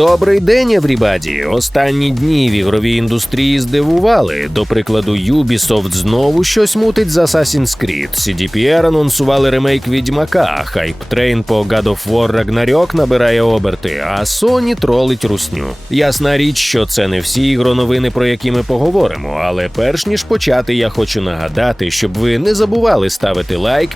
Добрий день, еврібаді! Останні дні в ігровій індустрії здивували. До прикладу, Ubisoft знову щось мутить з Assassin's Creed. CDPR анонсували ремейк Відьмака. Train по God of War Ragnarok набирає оберти, а Sony тролить русню. Ясна річ, що це не всі ігроновини, про які ми поговоримо. Але перш ніж почати, я хочу нагадати, щоб ви не забували ставити лайк,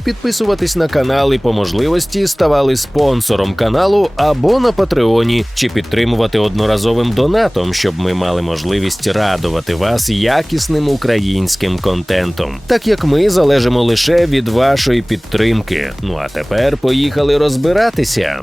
підписуватись на канал і по можливості ставали спонсором каналу або на Патреоні чи підтримувати одноразовим донатом, щоб ми мали можливість радувати вас якісним українським контентом, так як ми залежимо лише від вашої підтримки. Ну а тепер поїхали розбиратися.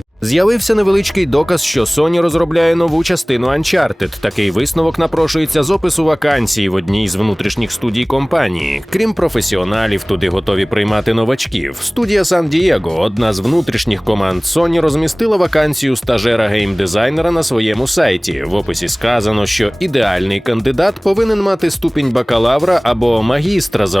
З'явився невеличкий доказ, що Sony розробляє нову частину Uncharted. Такий висновок напрошується з опису вакансій в одній з внутрішніх студій компанії. Крім професіоналів, туди готові приймати новачків. Студія Сан Дієго, одна з внутрішніх команд Sony, розмістила вакансію стажера геймдизайнера на своєму сайті. В описі сказано, що ідеальний кандидат повинен мати ступінь бакалавра або магістра за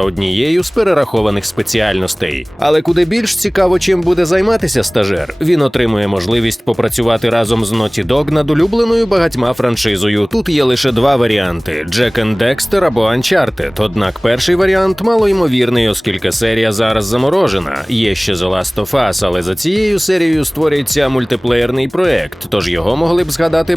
однією з перерахованих спеціальностей. Але куди більш цікаво, чим буде займатися стажер, він отримує можливість попрацювати разом з Naughty Dog над улюбленою багатьма франшизою. Тут є лише два варіанти: Jack and Dexter або Uncharted. Однак перший варіант малоймовірний, оскільки серія зараз заморожена. Є ще The Last of Us, але за цією серією створюється мультиплеєрний проект, тож його могли б згадати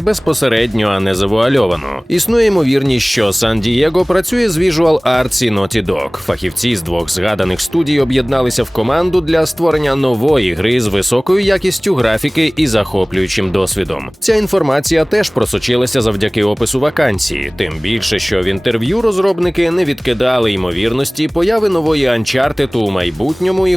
безпосередньо, а не завуальовано. Існує ймовірність, що Сан Дієго працює з Visual Arts і Naughty Dog. Фахівці з двох згаданих студій об'єдналися в команду для створення нової гри з високою якістю графіки і захоплюючим досвідом. Ця інформація теж просочилася завдяки опису вакансії, тим більше, що в інтерв'ю розробники не відкидали ймовірності появи нової Uncharted у майбутньому і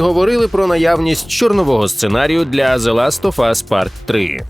говорили про наявність чорнового сценарію для The Last of Us Part 3.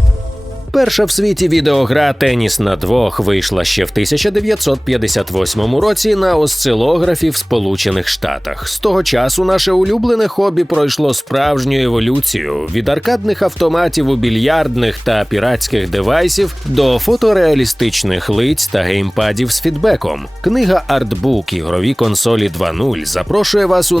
Перша в світі відеогра Теніс на двох вийшла ще в 1958 році на осцилографі в Сполучених Штатах. З того часу наше улюблене хобі пройшло справжню еволюцію від аркадних автоматів у більярдних та піратських девайсів до фотореалістичних лиць та геймпадів з фідбеком. Книга Артбук ігрові консолі 2.0 запрошує вас у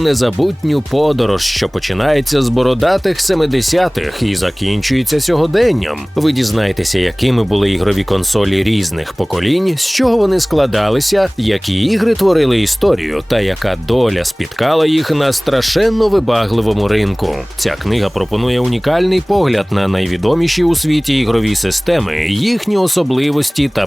незабутню подорож, що починається з бородатих 70-х і закінчується сьогоденням. Ви дізнаєтеся Дізнайтеся, якими були ігрові консолі різних поколінь, з чого вони складалися, які ігри творили історію, та яка доля спіткала їх на страшенно вибагливому ринку. Ця книга пропонує унікальний погляд на найвідоміші у світі ігрові системи, їхні особливості та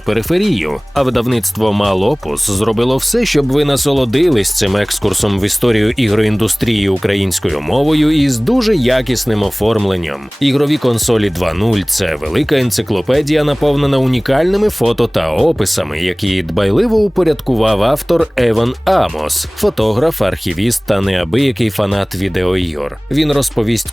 периферію. А видавництво Малопус зробило все, щоб ви насолодились цим екскурсом в історію ігроіндустрії українською мовою із дуже якісним оформленням. Ігрові консолі 2.0 – це велика енциклопедія наповнена унікальними фото та описами, які дбайливо упорядкував автор Еван Амос, фотограф, архівіст та неабиякий фанат відеоігор. Він розповість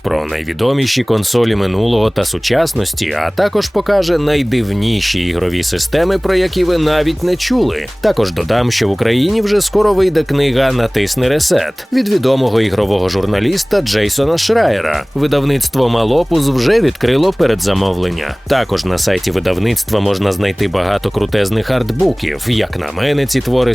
про найвідоміші консолі минулого та сучасності, а також покаже найдивніші ігрові системи, про які ви навіть не чули. Також додам, що в Україні вже скоро вийде книга Натисни ресет від відомого ігрового журналіста Джейсона Шрайера. Видавництво Малопус вже відкрило передзамовлення. Також на сайті видавництва можна знайти багато крутезних артбуків. Як на мене, ці твори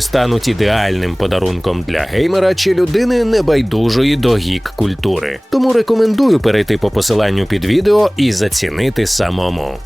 стануть ідеальним подарунком для геймера чи людини небайдужої до гік культури. Тому рекомендую перейти по посиланню під відео і зацінити самому.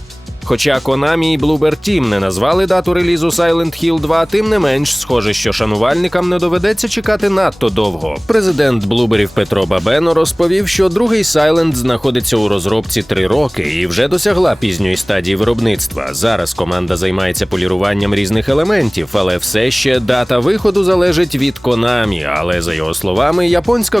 Хоча Konami і Bloober Team не назвали дату релізу Silent Hill 2, тим не менш, схоже, що шанувальникам не доведеться чекати надто довго. Президент Блуберів Петро Бабено розповів, що другий Silent знаходиться у розробці три роки і вже досягла пізньої стадії виробництва. Зараз команда займається поліруванням різних елементів, але все ще дата виходу залежить від Konami. Але за його словами, японська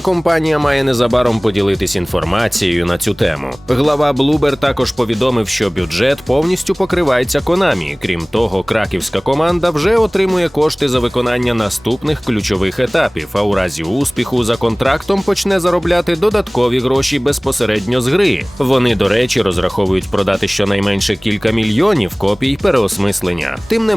компанія має незабаром поділитись інформацією на цю тему. Глава Bloober також повідомив, що бюджет повністю покривається Konami. Крім того, краківська команда вже отримує кошти за виконання наступних ключових етапів. А у разі успіху за контрактом почне заробляти додаткові гроші безпосередньо з гри. Вони, до речі, розраховують продати щонайменше кілька мільйонів копій переосмислення. Тим не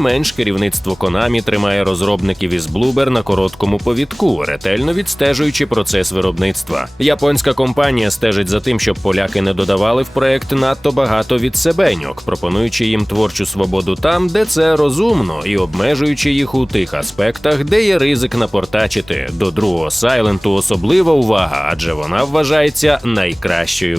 менш, керівництво Konami тримає розробників із Bloober на короткому повідку, ретельно відстежуючи процес виробництва. Японська компанія стежить за тим, щоб поляки не додавали в проект надто багато від себеньок. Пропонуючи їм творчу свободу там, де це розумно, і обмежуючи їх у тих аспектах, де є ризик напортачити. До другого Сайленту особлива увага, адже вона вважається найкращою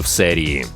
в серії.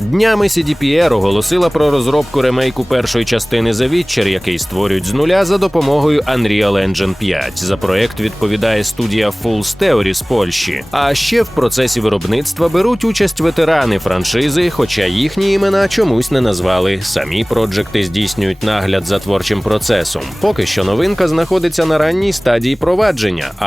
Днями CDPR оголосила про розробку ремейку першої частини The Witcher, який створюють з нуля за допомогою Unreal Engine 5. За проект відповідає студія Fools Theory з Польщі. А ще в процесі виробництва беруть участь ветерани франшизи, хоча їхні імена чомусь не назвали. Самі проджекти здійснюють нагляд за творчим процесом. Поки що новинка знаходиться на ранній стадії провадження, а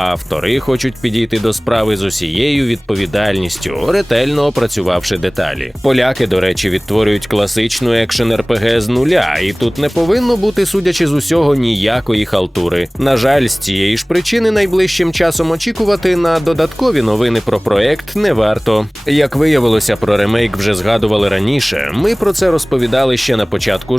автори хочуть підійти до справи з усією відповідальністю, ретельно опрацювавши деталі. Поляки, до речі, відтворюють класичну екшен РПГ з нуля, і тут не повинно бути, судячи з усього, ніякої халтури. На жаль, з цієї ж причини найближчим часом очікувати на додаткові новини про проект не варто. Як виявилося, про ремейк вже згадували раніше. Ми про це розповідали ще на початку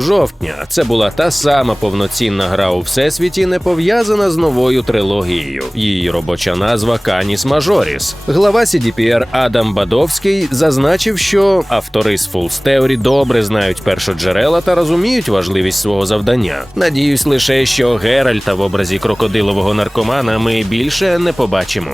жовтня. Це була та сама повноцінна гра у всесвіті, не пов'язана з новою трилогією. Її робоча назва Каніс Мажоріс. Глава CDPR Адам Бадовський зазначив, що автори з Fools Theory добре знають першоджерела та розуміють важливість свого завдання. Надіюсь лише, що Геральта в образі крокодилового наркомана ми більше не побачимо.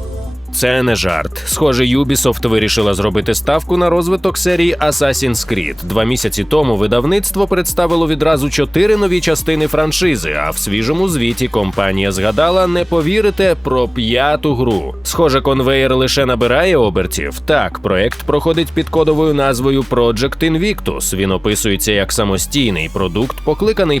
Це не жарт. Схоже, Ubisoft вирішила зробити ставку на розвиток серії Assassin's Creed. Два місяці тому видавництво представило відразу чотири нові частини франшизи. А в свіжому звіті компанія згадала не повірите про п'яту гру. Схоже, конвейер лише набирає обертів. Так, проект проходить під кодовою назвою Project Invictus. Він описується як самостійний продукт, покликаний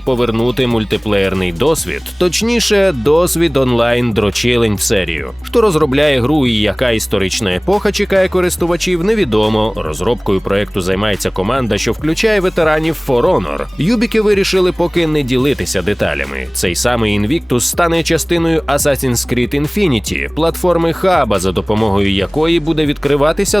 повернути мультиплеєрний досвід, точніше, досвід онлайн дрочилень в серію. Хто розробляє гру і яка історична епоха чекає користувачів, невідомо. Розробкою проекту займається команда, що включає ветеранів For Honor. Юбіки вирішили поки не ділитися деталями. Цей самий Invictus стане частиною Assassin's Creed Infinity, платформи хаба, за допомогою якої буде відкриватися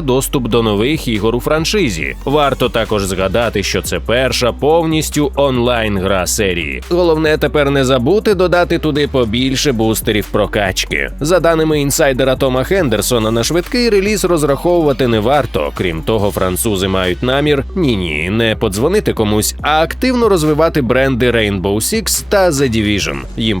доступ до нових ігор у франшизі. Варто також згадати, що це перша повністю онлайн гра серії. Головне тепер не забути додати туди побільше бустерів прокачки. За даними інсайдера Тома Хендерсона, на швидкий реліз розраховувати не варто. Крім того, французи мають намір ні ні не подзвонити комусь, а активно розвивати бренди Rainbow Six та The Division. Їм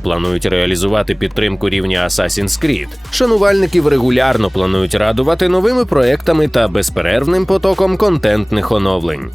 планують реалізувати підтримку рівня Assassin's Creed. Шанувальників регулярно планують радувати новими проектами та безперервним потоком контентних оновлень.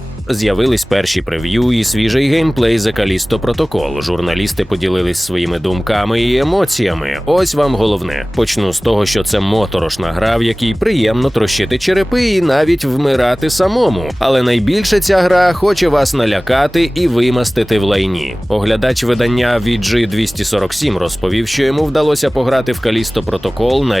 З'явились перші прев'ю і свіжий геймплей за Калісто Протокол. Журналісти поділились своїми думками і емоціями. Ось вам головне. Почну з того, що це моторошна гра, в якій приємно трощити черепи і навіть вмирати самому. Але найбільше ця гра хоче вас налякати і вимастити в лайні. Оглядач видання VG 247 розповів, що йому вдалося пограти в Калісто Протокол на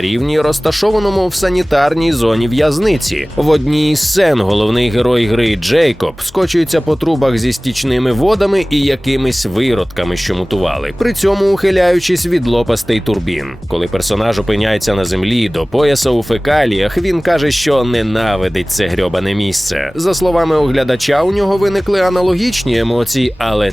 рівні, розташованому в санітарній зоні в'язниці. В одній із сцен головний герой гри Джейкоб скочується по трубах зі стічними водами і якимись виродками, що мутували, при цьому ухиляючись від лопастей турбін. Коли персонаж опиняється на землі до пояса у фекаліях, він каже, що ненавидить це грьобане місце. За словами оглядача, у нього виникли аналогічні емоції, але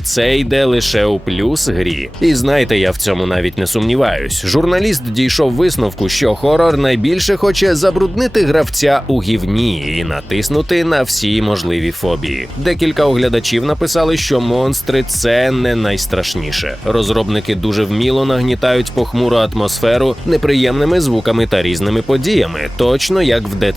це йде лише у плюс грі. І знаєте, я в цьому навіть не сумніваюсь. Журналіст дійшов висновку, що хорор найбільше хоче забруднити гравця у гівні і натиснути на всі можливі фобії. Декілька оглядачів написали, що монстри це не найстрашніше. Розробники дуже вміло нагнітають похмуру атмосферу неприємними звуками та різними подіями, точно як в Dead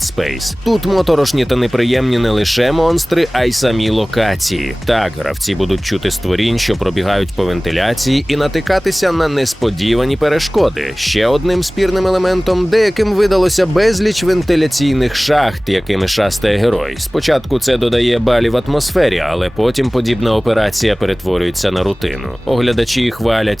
Space. Тут моторошні та неприємні не лише монстри, а й самі локації. Так, гравці будуть чути створінь, що пробігають по вентиляції, і натикатися на несподівані перешкоди. Ще одним спірним елементом, деяким видалося безліч вентиляційних шахт, якими шастає герой. Спочатку це додає балів в атмосфері, але потім подібна операція перетворюється на рутину. Оглядачі хвалять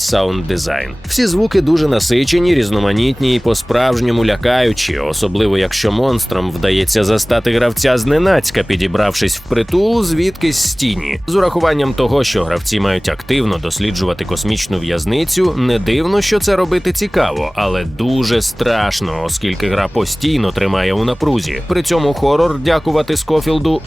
саунд дизайн. Всі звуки дуже насичені, різноманітні і по-справжньому лякаючі, особливо якщо монстрам вдається застати гравця зненацька, підібравшись в притул звідкись з тіні. З урахуванням того, що гравці мають активно досліджувати космічну в'язницю, не дивно, що це робити цікаво, але дуже страшно, оскільки гра постійно тримає у напрузі. При цьому хорор, дякувати Скофілду,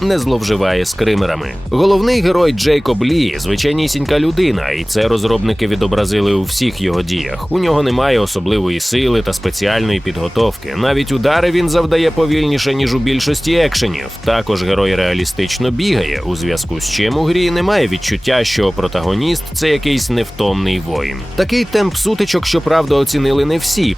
не зловживає скримерами. Головний герой Джейкоб Лі звичайнісінька людина, і це розробники відобразили у всіх його діях. У нього немає особливої сили та спеціальної підготовки. Навіть удари він завдає повільніше ніж у більшості екшенів. Також герой реалістично бігає, у зв'язку з чим у грі немає відчуття, що протагоніст це якийсь невтомний воїн. Такий темп сутичок, щоправда, оцінили не всі.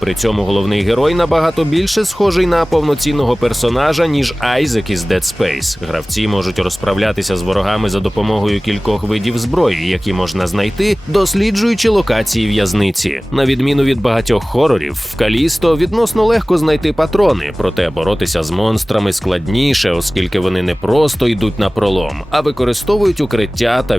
При цьому головний герой набагато більше схожий на повноцінного персонажа, ніж Айзек із Dead Space. Гравці можуть розправлятися з ворогами за допомогою кількох видів зброї, які можна знайти, досліджуючи локації в'язниці. На відміну від багатьох хорорів, в Калісто відносно легко знайти патрони, проте боротися з монстрами складніше, оскільки вони не просто йдуть на пролом, а використовують укриття та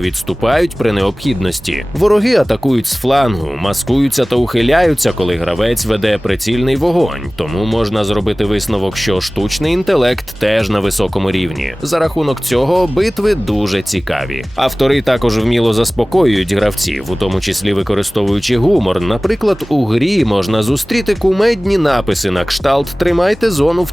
відступають при необхідності. Вороги атакують з флангу, маскуються та ухиляються, коли гравець веде прицільний вогонь. Тому можна зробити висновок, що штучний інтелект теж на високому рівні. За рахунок цього битви дуже цікаві. Автори також вміло заспокоюють гравців, у тому числі використовуючи гумор. Наприклад, у грі можна зустріти кумедні написи на кшталт Тримайте зону в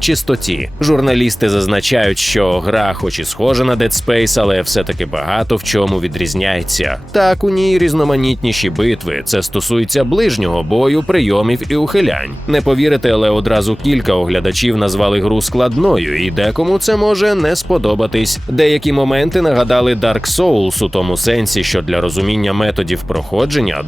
чистоті. Журналісти зазначають, що гра, хоч і схожа на Dead Space, але все-таки багато в чому відрізняється. Так у ній різноманітніші битви. Це стосується ближнього бою, прийомів і ухилянь. Не повірите, але одразу кілька оглядачів назвали гру складною, і декому це може не сподобатись. Деякі моменти нагадали Dark Souls у тому сенсі, що для розуміння методів проходження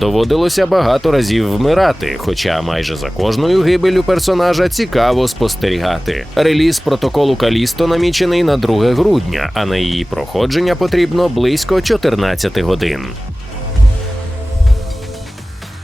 доводилося багато разів вмирати, хоча майже за кожною гибелю персонажа цікаво спостерігати. Реліз протоколу Калісто намічений на 2 грудня, а на її проходження потрібно близько 14 годин.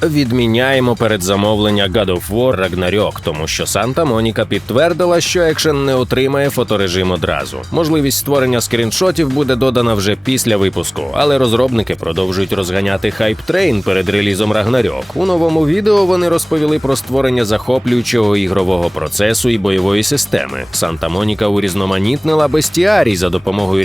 Відміняємо передзамовлення God of War Ragnarok, тому що Санта Моніка підтвердила, що екшен не отримає фоторежим одразу. Можливість створення скріншотів буде додана вже після випуску, але розробники продовжують розганяти хайп-трейн перед релізом Ragnarok. У новому відео вони розповіли про створення захоплюючого ігрового процесу і бойової системи. Санта Моніка урізноманітнила бестіарій за допомогою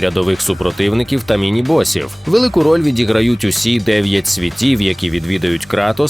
рядових супротивників та міні-босів. Велику роль відіграють усі дев'ять світів, які відвідають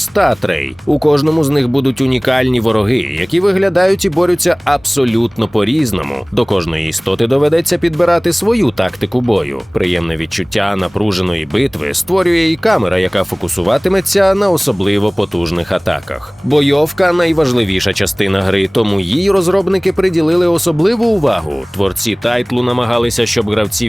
Та Атрей. У кожному з них будуть унікальні вороги, які виглядають і борються абсолютно по-різному. До кожної істоти доведеться підбирати свою тактику бою. Приємне відчуття напруженої битви створює і камера, яка фокусуватиметься на особливо потужних атаках. Бойовка найважливіша частина гри, тому їй розробники приділили особливу увагу. Творці тайтлу намагалися, щоб гравці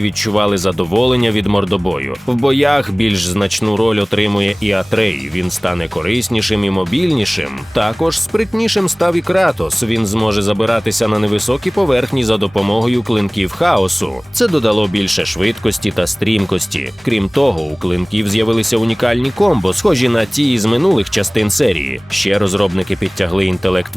відчували задоволення від мордобою. В боях більш значну роль отримує і Атрей. Він стане кориснішим і мобільнішим. Також спритнішим став і Кратос. Він зможе забиратися на невисокі поверхні за допомогою клинків хаосу. Це додало більше швидкості та стрімкості. Крім того, у клинків з'явилися унікальні комбо, схожі на ті із минулих частин серії. Ще розробники підтягли інтелект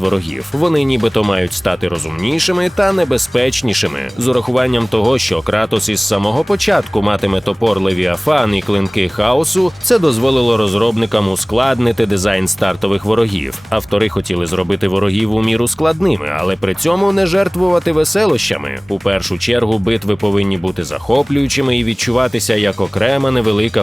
ворогів. Вони нібито мають стати розумнішими та небезпечнішими, з урахуванням того, що Кратос із самого початку матиме топор Левіафан і клинки хаосу. Це дозволило розробникам ускладнити дизайн стартових ворогів. Автори хотіли зробити ворогів у міру складними, але при цьому не жертвувати веселощами. У першу чергу битви повинні бути захоплюючими і відчуватися як окрема невелика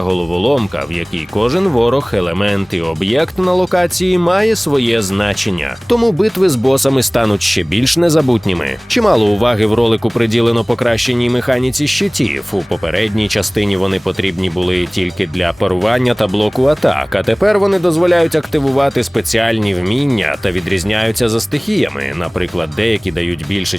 головоломка, в якій кожен ворог, елемент і об'єкт на локації має своє значення. Тому битви з босами стануть ще більш незабутніми. Чимало уваги в ролику приділено покращеній механіці щитів. У попередній частині вони потрібні були тільки для парування та блоку атак. А тепер вони дозволяють активувати спеціальні вміння та відрізняються за стихіями. Наприклад, деякі дають більше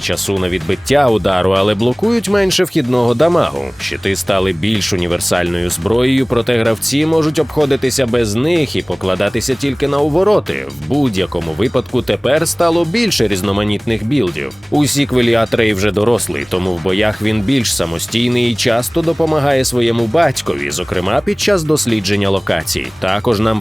часу на відбиття удару, але блокують менше вхідного дамагу. Щити стали більш універсальною зброєю, проте гравці можуть обходитися без них і покладатися тільки на увороти. В будь-якому випадку тепер стало більше різноманітних білдів. У сіквелі Атрей вже дорослий, тому в боях він більш самостійний і часто допомагає своєму батькові, зокрема під час дослідження локацій. Також нам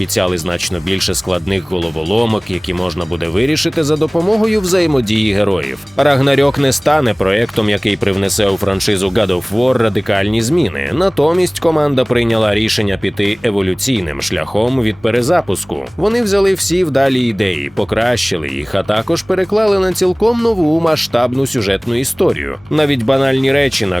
пообіцяли значно більше складних головоломок, які можна буде вирішити за допомогою взаємодії героїв. Рагнарьок не стане проектом, який привнесе у франшизу God of War радикальні зміни. Натомість команда прийняла рішення піти еволюційним шляхом від перезапуску. Вони взяли всі вдалі ідеї, покращили їх, а також переклали на цілком нову масштабну сюжетну історію. Навіть банальні речі на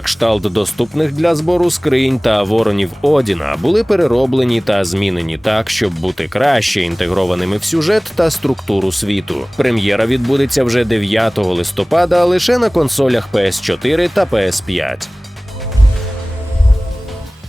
кшталт доступних для збору скринь та воронів Одіна були перероблені та змінені так, щоб бути краще інтегрованими в сюжет та структуру світу. Прем'єра відбудеться вже 9 листопада лише на консолях PS4 та PS5.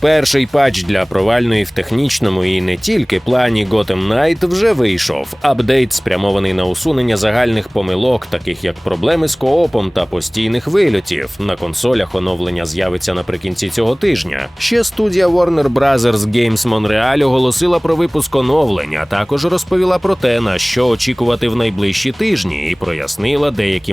Перший патч для провальної в технічному і не тільки плані Gotham Knight вже вийшов. Апдейт спрямований на усунення загальних помилок, таких як проблеми з коопом та постійних вильотів. На консолях оновлення з'явиться наприкінці цього тижня. Ще студія Warner Bros. Games Montreal оголосила про випуск оновлення, також розповіла про те, на що очікувати в найближчі тижні, і прояснила деякі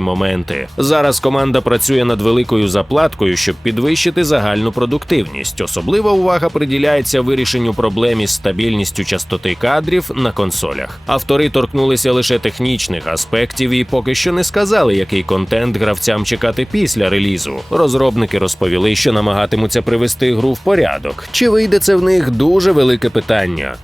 моменти. Зараз команда працює над великою заплаткою, щоб підвищити загальну продуктивність. Особлива увага приділяється вирішенню проблем із стабільністю частоти кадрів на консолях. Автори торкнулися лише технічних аспектів і поки що не сказали, який контент гравцям чекати після релізу. Розробники розповіли, що намагатимуться привести гру в порядок. Чи вийде це в них дуже велике питання?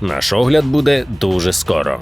Наш огляд буде дуже скоро.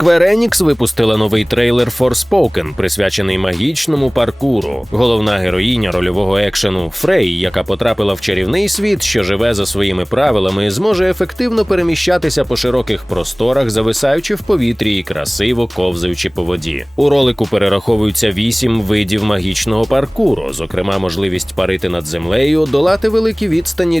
Square Enix випустила новий трейлер Forspoken, присвячений магічному паркуру. Головна героїня рольового екшену Фрей, яка потрапила в чарівний світ, що живе за своїми правилами, зможе ефективно переміщатися по широких просторах, зависаючи в повітрі і красиво ковзаючи по воді. У ролику перераховуються вісім видів магічного паркуру, зокрема, можливість парити над землею, долати великі відстані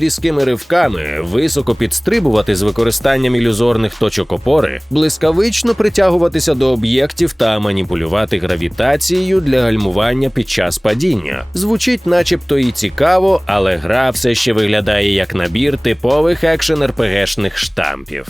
різкими ривками, високо підстрибувати з використанням ілюзорних точок опори, блискавично притягуватися до об'єктів та маніпулювати гравітацією для гальмування під час падіння. Звучить, начебто, і цікаво, але гра все ще виглядає як набір типових екшен РПГшних штампів.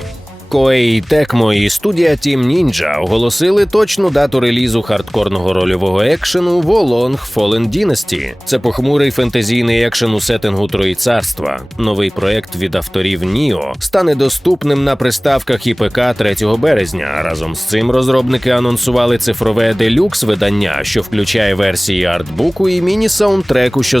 Koei Tecmo і студія Team Ninja оголосили точну дату релізу хардкорного рольового екшену Wolong Fallen Dynasty. Це похмурий фентезійний екшен у сеттингу Троїцарства. Новий проект від авторів Ніо стане доступним на приставках і ПК 3 березня. Разом з цим розробники анонсували цифрове делюкс видання, що включає версії артбуку і міні-саундтреку, що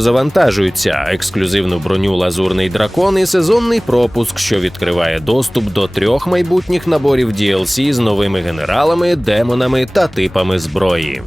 завантажуються, ексклюзивну броню Лазурний дракон і сезонний пропуск, що відкриває доступ до трьох майбутніх наборів DLC з новими генералами, демонами та типами зброї.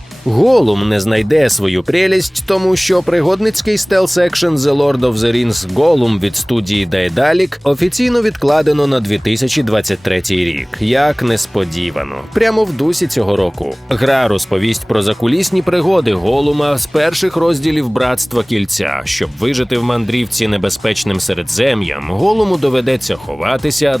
Голум не знайде свою прелість, тому що пригодницький стелс екшен The Lord of the Rings Голум від студії Daedalic офіційно відкладено на 2023 рік. Як несподівано, прямо в дусі цього року. Гра розповість про закулісні пригоди Голума з перших розділів братства кільця. Щоб вижити в мандрівці небезпечним середзем'ям, Голуму доведеться ховатися,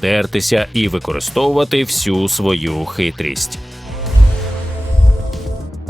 дертися і використовувати всю свою хитрість.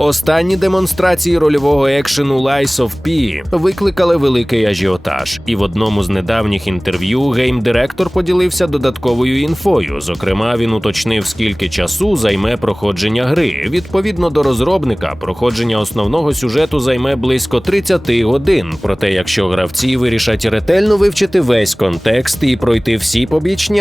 Останні демонстрації рольового екшену Lies of P викликали великий ажіотаж, і в одному з недавніх інтерв'ю гейм-директор поділився додатковою інфою. Зокрема, він уточнив, скільки часу займе проходження гри. Відповідно до розробника, проходження основного сюжету займе близько 30 годин. Проте, якщо гравці вирішать ретельно вивчити весь контекст і пройти всі побічні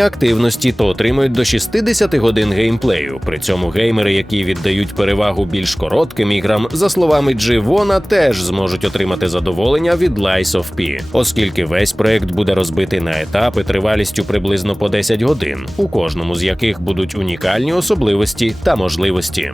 активності, то отримують до 60 годин геймплею. При цьому геймери, які віддають перевагу більш коротким іграм, за словами Дживона, теж зможуть отримати задоволення від Lies of P, оскільки весь проект буде розбитий на етапи тривалістю приблизно по 10 годин, у кожному з яких будуть унікальні особливості та можливості.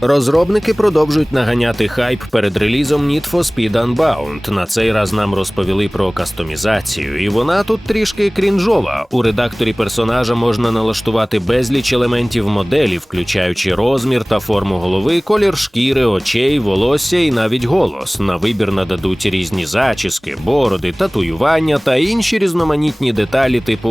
Розробники продовжують наганяти хайп перед релізом Need for Speed Unbound. На цей раз нам розповіли про кастомізацію, і вона тут трішки крінжова. У редакторі персонажа можна налаштувати безліч елементів моделі, включаючи розмір та форму голови, колір шкіри, очей, волосся і навіть голос. На вибір нададуть різні зачіски, бороди, татуювання та інші різноманітні деталі типу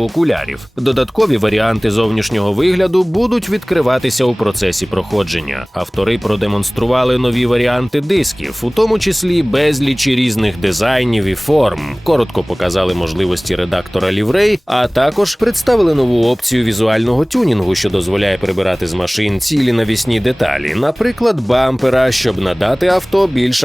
окулярів. Додаткові варіанти зовнішнього вигляду будуть відкриватися у процесі проходження. Автори продемонстрували нові варіанти дисків, у тому числі безлічі різних дизайнів і форм. Коротко показали можливості редактора ліврей, а також представили нову опцію візуального тюнінгу, що дозволяє прибирати з машин цілі навісні деталі, наприклад, бампера, щоб надати авто більш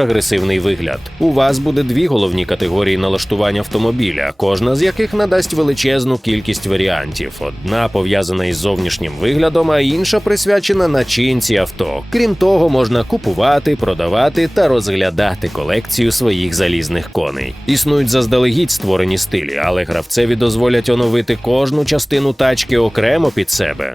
агресивний вигляд. У вас буде дві головні категорії налаштування автомобіля, кожна з яких надасть величезну кількість варіантів. Одна пов'язана із зовнішнім виглядом, а інша присвячена начинці авто. Крім того, можна купувати, продавати та розглядати колекцію своїх залізних коней. Існують заздалегідь створені стилі, але гравцеві дозволять оновити кожну частину тачки окремо під себе.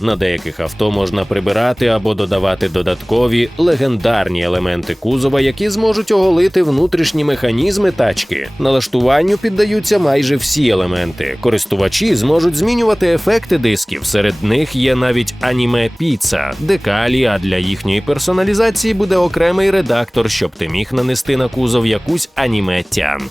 На деяких авто можна прибирати або додавати додаткові легендарні елементи кузова, які зможуть оголити внутрішні механізми тачки. Налаштуванню піддаються майже всі елементи. Користувачі зможуть змінювати ефекти дисків. Серед них є навіть аніме піца, декалі, а для їхньої персоналізації буде окремий редактор, щоб ти міг нанести на кузов якусь аніме тян.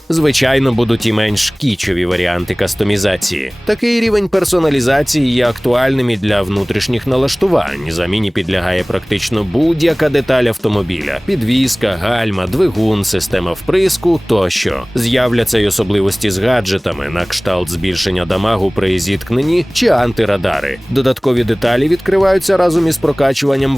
Звичайно, будуть і менш кічові варіанти кастомізації. Такий рівень персоналізації є актуальним і для внутрішніх налаштувань. Заміні підлягає практично будь-яка деталь автомобіля: підвізка, гальма, двигун, система вприску тощо. З'являться й особливості з гаджетами на кшталт збільшення дамагу при зіткненні чи антирадари. Додаткові деталі відкриваються разом із прокачуванням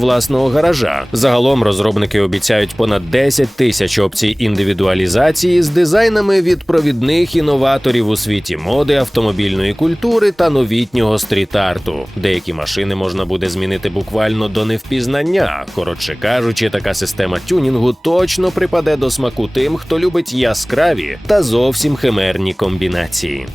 власного гаража. Загалом розробники обіцяють понад 10 тисяч опцій індивідуалізації з дизайнами від провідних інноваторів у світі моди, автомобільної культури та новітнього стріт-арту. Деякі машини можна буде змінити буквально до невпізнання. Коротше кажучи, така система тюнінгу точно припаде до смаку тим, хто любить яскраві та зовсім химерні комбінації.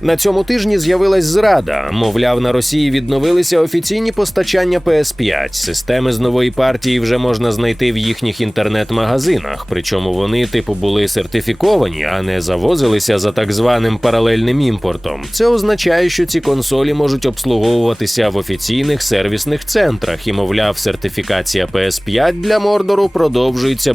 На цьому тижні з'явилась зрада. Мовляв, на Росії відновилися офіційні постачання PS5. Системи з нової партії вже можна знайти в їхніх інтернет-магазинах. Причому вони, типу, були сертифіковані, а не завозилися за так званим паралельним імпортом. Це означає, що ці консолі можуть обслуговуватися в офіційних сервісних центрах. І, мовляв, сертифікація PS5 для Мордору продовжується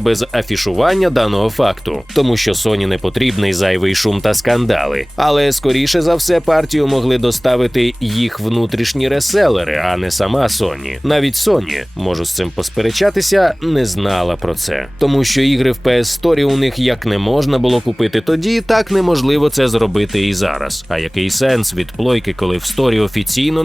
без афішування даного факту, тому що Sony не потрібний зайвий шум та скандали. Але скоріше за все партію могли доставити їх внутрішні реселери, а не сама Sony. Навіть Sony, можу з цим посперечатися, не знала про це, тому що ігри в PS Store у них як не можна було купити тоді, так неможливо це зробити і зараз. А який сенс від плойки, коли в сторі офіційно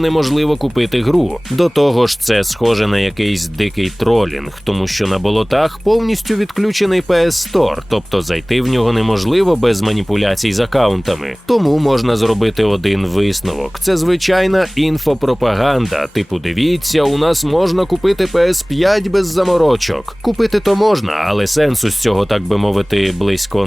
неможливо купити гру? До того ж, це схоже на якийсь дикий тролінг, тому що на болотах повністю відключений PS Store, тобто зайти в нього неможливо без маніпуляцій з акаунтами. Тому можна зробити один висновок: це звичайна інфопропаганда. Типу, дивіться, у нас можна купити PS5 без заморочок. Купити то можна, але сенсу з цього, так би мовити, близько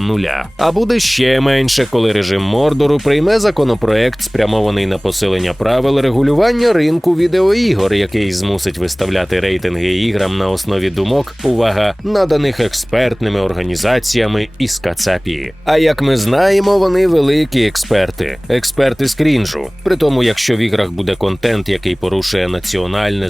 нуля. А буде ще менше, коли режим Мордору прийме законопроект, спрямований на посилення правил регулювання ринку відеоігор, який змусить виставляти рейтинги іграм на основі думок, увага, наданих експертними організаціями із Кацапії. А як ми знаємо, вони великі експерти, експерти з крінжу. Притому, якщо в іграх буде контент, який порушує національне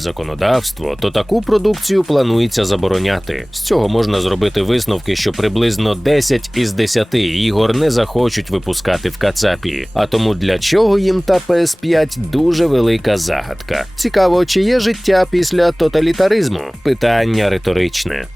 законодавство, то таку продукцію планується забороняти. З цього можна зробити висновки, що приблизно 10 із 10 ігор не захочуть випускати в Кацапії. А тому для чого їм та PS5 дуже велика загадка. Цікаво, чи є життя після тоталітаризму? Питання риторичне.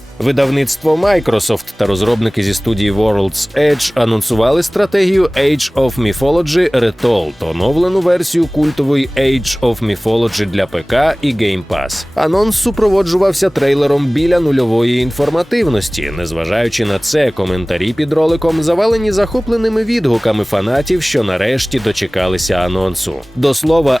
Видавництво Microsoft та розробники зі студії World's Edge анонсували стратегію Age of Mythology Retold, оновлену версію культової Age of Mythology для ПК і Game Pass. Анонс супроводжувався трейлером біля нульової інформативності. Незважаючи на це, коментарі під роликом завалені захопленими відгуками фанатів, що нарешті дочекалися анонсу. До слова,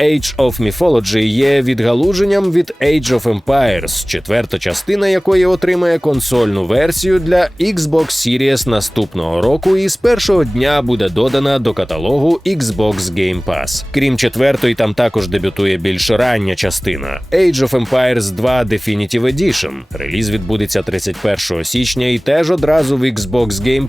Age of Mythology є відгалуженням від Age of Empires, четверта частина якої отримає консольну версію для Xbox Series наступного року і з першого дня буде додана до каталогу Xbox Game Pass. Крім четвертої, там також дебютує більш рання частина Age of Empires 2 Definitive Edition. Реліз відбудеться 31 січня і теж одразу в Xbox Game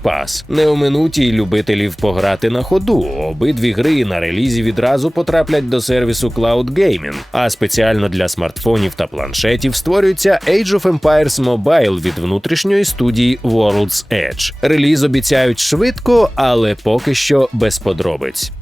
Pass. Не оминуті й любителів пограти на ходу. Обидві гри на релізі відразу потраплять до сервісу Cloud Gaming, а спеціально для смартфонів та планшетів створюється Age of Empires Mobile від внутрішньої студії World's Edge. Реліз обіцяють швидко, але поки що без подробиць.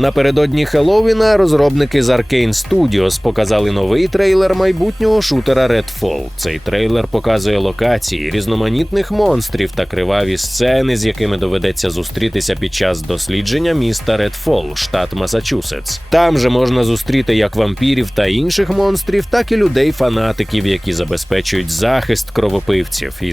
Напередодні Хеллоуіна розробники з Arkane Studios показали новий трейлер майбутнього шутера Redfall. Цей трейлер показує локації, різноманітних монстрів та криваві сцени, з якими доведеться зустрітися під час дослідження міста Redfall, штат Масачусетс. Там же можна зустріти як вампірів та інших монстрів, так і людей-фанатиків, які забезпечують захист кровопивців. І,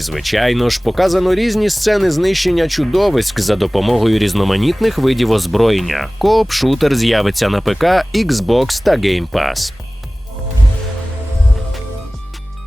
звичайно ж, показано різні сцени знищення чудовиськ за допомогою різноманітних видів озброєння. Кооп шутер з'явиться на ПК, Xbox та Game Pass.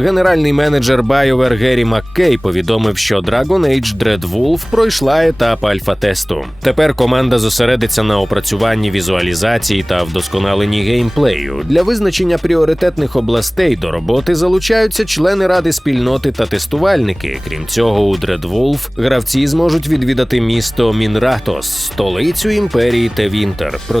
Генеральний менеджер BioWare Геррі Маккей повідомив, що Dragon Age Dreadwolf пройшла етап альфа-тесту. Тепер команда зосередиться на опрацюванні візуалізації та вдосконаленні геймплею. Для визначення пріоритетних областей до роботи залучаються члени ради спільноти та тестувальники. Крім цього, у Dreadwolf гравці зможуть відвідати місто Мінратос, столицю імперії Тевінтер. Про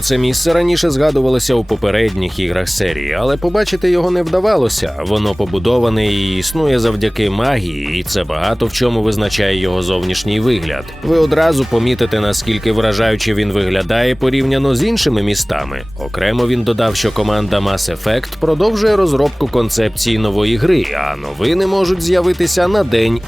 це місце раніше згадувалося у попередніх іграх серії, але побачити його не вдавалося. Воно побудоване і існує завдяки магії, і це багато в чому визначає його зовнішній вигляд. Ви одразу помітите, наскільки вражаюче він виглядає порівняно з іншими містами. Окремо він додав, що команда Mass Effect продовжує розробку концепції нової гри, а новини можуть з'явитися на день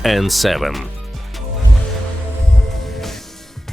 N7.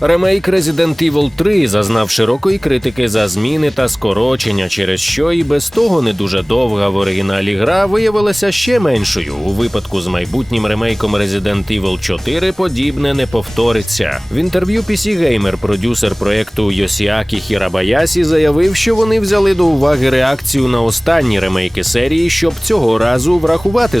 Ремейк Resident Evil 3 зазнав широкої критики за зміни та скорочення, через що і без того не дуже довга в оригіналі гра виявилася ще меншою. У випадку з майбутнім ремейком Resident Evil 4 подібне не повториться. В інтерв'ю PC Gamer продюсер проекту Йосіакі Хірабаясі заявив, що вони взяли до уваги реакцію на останні ремейки серії, щоб цього разу врахувати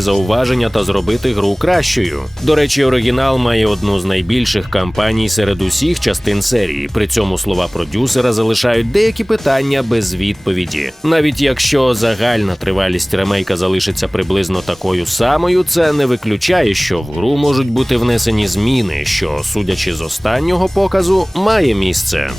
зауваження та зробити гру кращою. До речі, оригінал має одну з найбільших кампаній серед усіх всіх частин серії. При цьому слова продюсера залишають деякі питання без відповіді. Навіть якщо загальна тривалість ремейка залишиться приблизно такою самою, це не виключає, що в гру можуть бути внесені зміни, що, судячи з останнього показу, має місце.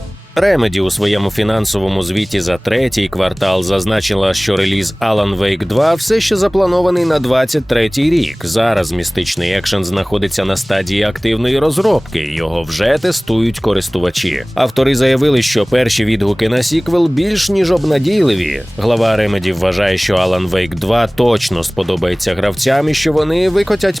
Remedy у своєму фінансовому звіті за третій квартал зазначила, що реліз Alan Wake 2 все ще запланований на 23-й рік. Зараз містичний екшен знаходиться на стадії активної розробки. Його вже тестують користувачі. Автори заявили, що перші відгуки на сіквел більш ніж обнадійливі. Глава Remedy вважає, що Alan Wake 2 точно сподобається гравцям і що вони викотять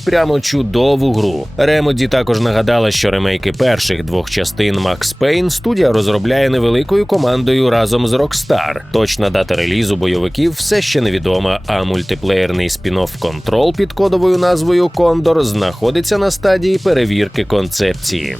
прямо чудову гру. Remedy також нагадала, що ремейки перших двох частин Max Payne студія розробляє розробляє невеликою командою разом з Rockstar. Точна дата релізу бойовиків все ще невідома, а мультиплеєрний спін-офф Control під кодовою назвою Кондор знаходиться на стадії перевірки концепції.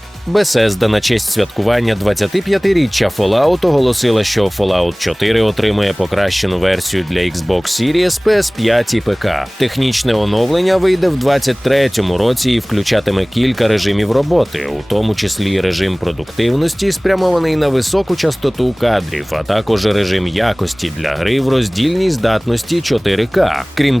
Bethesda на честь святкування 25-річчя Fallout оголосила, що Fallout 4 отримує покращену версію для Xbox Series, PS5 і ПК. Технічне оновлення вийде в 23-му році і включатиме кілька режимів роботи, у тому числі режим продуктивності, спрямований на високу частоту кадрів, а також режим якості для гри в роздільній здатності 4К. Крім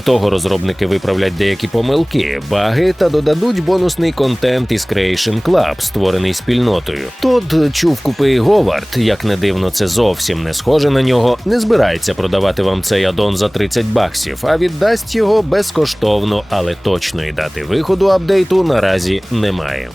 того, розробники виправлять деякі помилки, баги та додадуть бонусний контент із Creation Club, створений створений спільнотою. Тод чув купи Говард, як не дивно, це зовсім не схоже на нього. Не збирається продавати вам цей адон за 30 баксів, а віддасть його безкоштовно, але точної дати виходу апдейту наразі немає.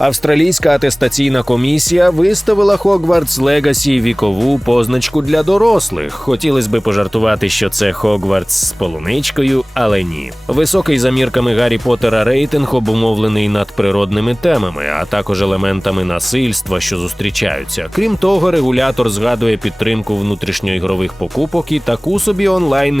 Австралійська атестаційна комісія виставила Хогвартс Легасі вікову позначку для дорослих. Хотілося би пожартувати, що це Хогвартс з полуничкою, але ні. Високий за мірками Гаррі Поттера рейтинг обумовлений надприродними темами, а також елементами насильства, що зустрічаються. Крім того, регулятор згадує підтримку внутрішньоігрових покупок і таку собі онлайн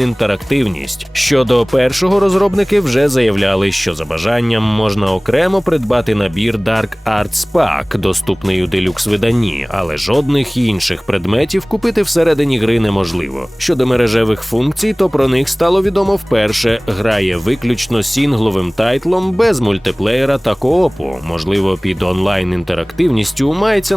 інтерактивність. Щодо першого розробники вже заявляли, що за бажанням можна окремо придбати набір Dark Dark Arts Pack, доступний у делюкс виданні, але жодних інших предметів купити всередині гри неможливо. Щодо мережевих функцій, то про них стало відомо вперше. Грає виключно сінгловим тайтлом без мультиплеєра та коопу. Можливо, під онлайн інтерактивністю мається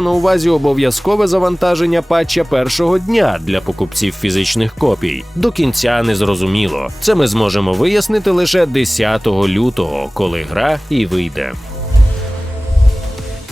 на увазі обов'язкове завантаження патча першого дня для покупців фізичних копій. До кінця не зрозуміло. Це ми зможемо вияснити лише 10 лютого, коли гра і вийде.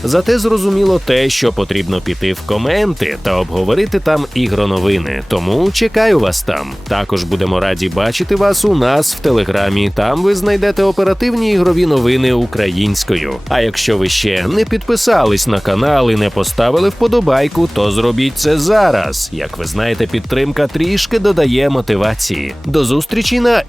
Зате зрозуміло те, що потрібно піти в коменти та обговорити там ігроновини. Тому чекаю вас там. Також будемо раді бачити вас у нас в телеграмі. Там ви знайдете оперативні ігрові новини українською. А якщо ви ще не підписались на канал і не поставили вподобайку, то зробіть це зараз. Як ви знаєте, підтримка трішки додає мотивації. До зустрічі на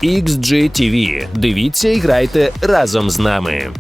XGTV. Дивіться і грайте разом з нами.